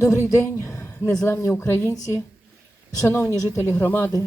Добрий день, незламні українці, шановні жителі громади.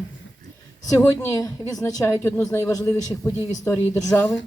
Сьогодні відзначають одну з найважливіших подій в історії держави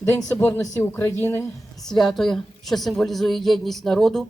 День Соборності України, свято, що символізує єдність народу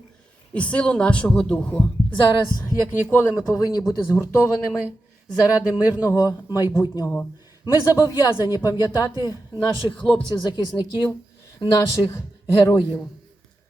і силу нашого духу. Зараз, як ніколи, ми повинні бути згуртованими заради мирного майбутнього. Ми зобов'язані пам'ятати наших хлопців-захисників, наших героїв.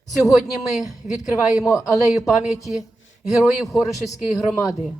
Сьогодні ми відкриваємо алею пам'яті героїв Хорошівської громади.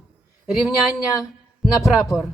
Рівняння на прапор.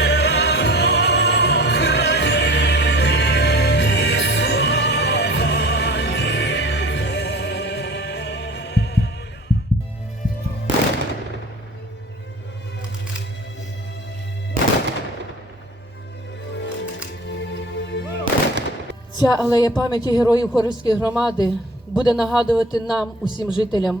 Ця алея пам'яті героїв Хорівської громади буде нагадувати нам, усім жителям,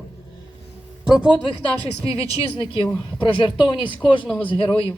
про подвиг наших співвітчизників, про жертовність кожного з героїв,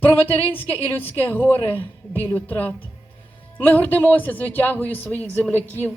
про материнське і людське горе, біль утрат. Ми гордимося звитягою своїх земляків,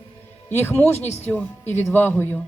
їх мужністю і відвагою.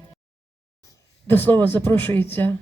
До слова запрошується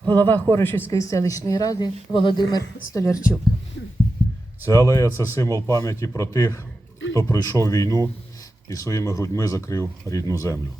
голова Хорошівської селищної ради Володимир Столярчук. Ця алея це символ пам'яті про тих, хто пройшов війну і своїми грудьми закрив рідну землю.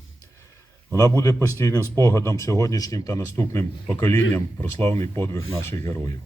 Вона буде постійним спогадом сьогоднішнім та наступним поколінням про славний подвиг наших героїв.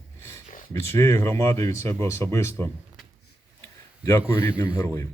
Від всієї громади, від себе особисто дякую рідним героям.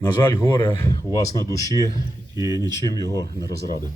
На жаль, горе у вас на душі і нічим його не розрадити.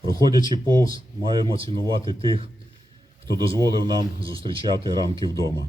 Проходячи повз, маємо цінувати тих, хто дозволив нам зустрічати ранки вдома.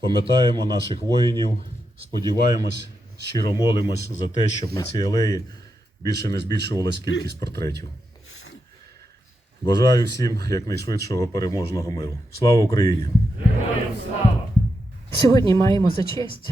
Пам'ятаємо наших воїнів, сподіваємось, щиро молимось за те, щоб на цій алеї більше не збільшувалась кількість портретів. Бажаю всім якнайшвидшого переможного миру. Слава Україні! Сьогодні маємо за честь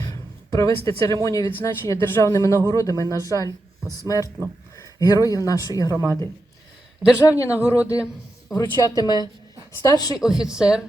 провести церемонію відзначення державними нагородами, на жаль, посмертно героїв нашої громади. Державні нагороди вручатиме старший офіцер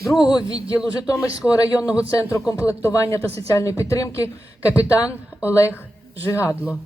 другого відділу Житомирського районного центру комплектування та соціальної підтримки капітан Олег Жигадло.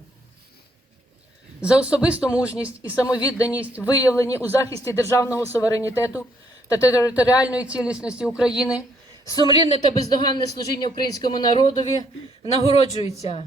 За особисту мужність і самовідданість, виявлені у захисті державного суверенітету та територіальної цілісності України, сумлінне та бездоганне служіння українському народові нагороджується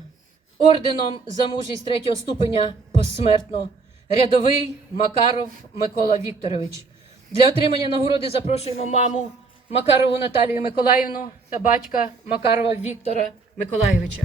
орденом за мужність третього ступеня посмертно рядовий Макаров Микола Вікторович. Для отримання нагороди запрошуємо маму Макарову Наталію Миколаївну та батька Макарова Віктора Миколаєвича.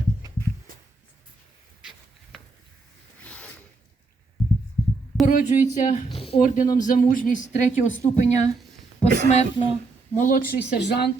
Нагороджується орденом за мужність третього ступеня посмертно молодший сержант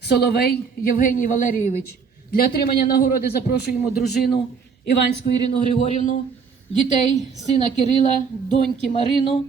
Соловей Євгеній Валерійович. Для отримання нагороди запрошуємо дружину Іванську Ірину Григорівну, дітей, сина Кирила, доньки Марину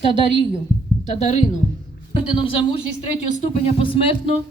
та Дарію та Дарину. Орденом за мужність третього ступеня посмертно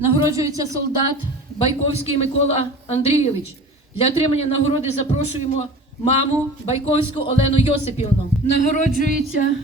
нагороджується солдат Байковський Микола Андрійович. Для отримання нагороди запрошуємо маму Байковську Олену Йосипівну. Нагороджується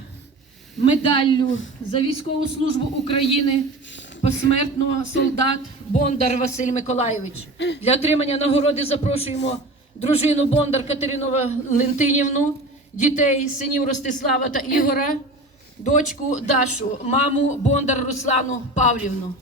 медаллю за військову службу України посмертно солдат Бондар Василь Миколайович. Для отримання нагороди запрошуємо дружину Бондар Катерину Валентинівну, дітей, синів Ростислава та Ігора, дочку Дашу, маму Бондар Руслану Павлівну.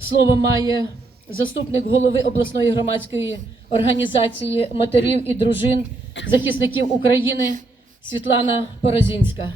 Слово має заступник голови обласної громадської організації матерів і дружин захисників України Світлана Порозінська.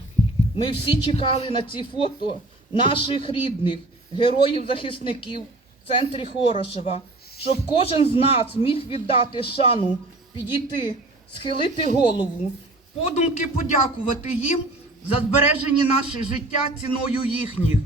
Ми всі чекали на ці фото наших рідних, героїв-захисників в центрі Хорошева, щоб кожен з нас міг віддати шану, підійти, схилити голову, подумки подякувати їм за збереження наших життя ціною їхніх.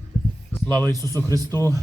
Слава Ісусу Христу!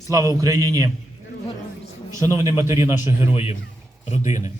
Слава Україні! Шановні матері наших героїв, родини,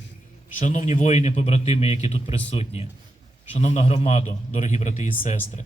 шановні воїни, побратими, які тут присутні, шановна громада, дорогі брати і сестри,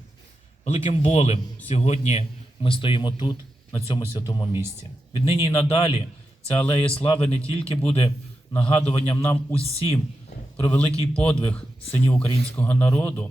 великим болем сьогодні ми стоїмо тут, на цьому святому місці. Віднині і надалі ця алея слави не тільки буде нагадуванням нам усім про великий подвиг синів українського народу,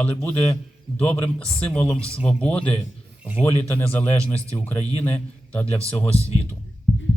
але буде добрим символом свободи, волі та незалежності України та для всього світу.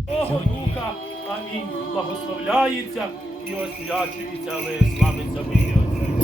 Бога Духа. Амінь. Благословляється і освячується, але славиться в.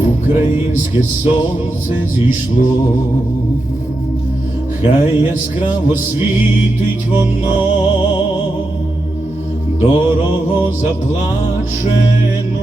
Українське сонце зійшло, хай яскраво світить воно, дорого заплачено,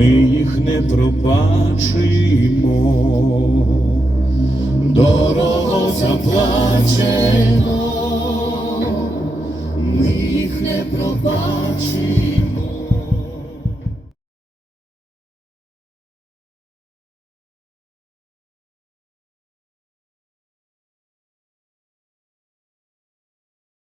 ми їх не пробачимо, дорого заплачено, ми їх не пробачимо.